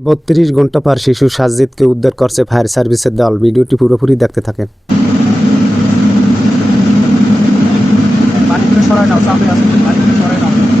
বত্রিশ ঘণ্টা পর শিশু সাজিদকে উদ্ধার করছে ফায়ার সার্ভিসের দল। ভিডিওটি পুরোপুরি দেখতে থাকেন।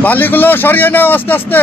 বালিগুলো সরিয়ে নাও আস্তে আস্তে।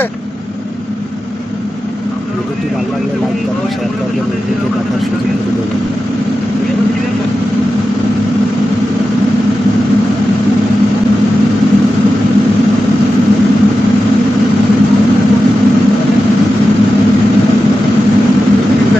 ভিডিওটি ভালো লাগলে লাইক করবেন শেয়ার করবেন ভিডিওটি দেখার সুযোগ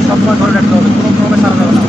সবসময় ধরে রাখতে কোনো ক্রমে সারা যাবে না।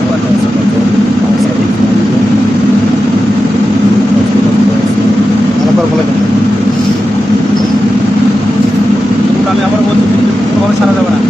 আমি আবার বলছি কোনোভাবে সারা যাবে না।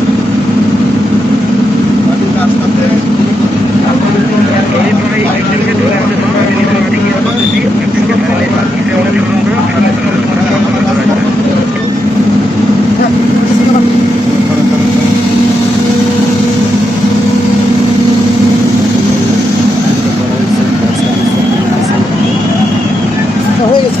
হয়ে গেছে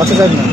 আচ্ছা যাই না।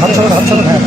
হাত ছাড়া হ্যাঁ।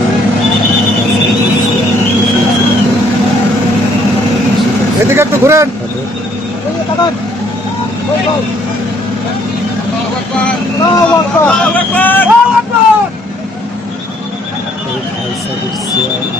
এদিকে একটু ঘুরেন।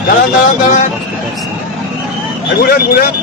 দাঁড়ান, দাঁড়ান, দাঁড়ান। ঘুরেন ঘুরেন।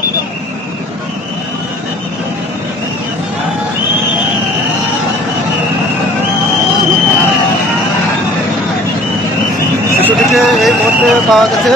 শিশুটিকে এই মুহূর্তে পাওয়া গেছে।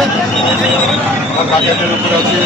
উপরে আছে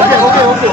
ওকে ওকে ওকে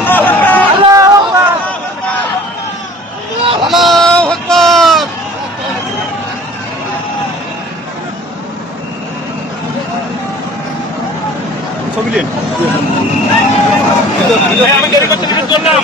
ছবি দিন আমি দেরি করতে নিষেধ করলাম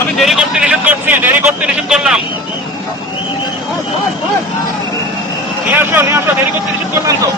আমি দেরি করতে নিষেধ করছি, দেরি করতে নিষেধ করলাম। নিয়ে আসো নিয়ে আসো দেরি করতে করলাম তো।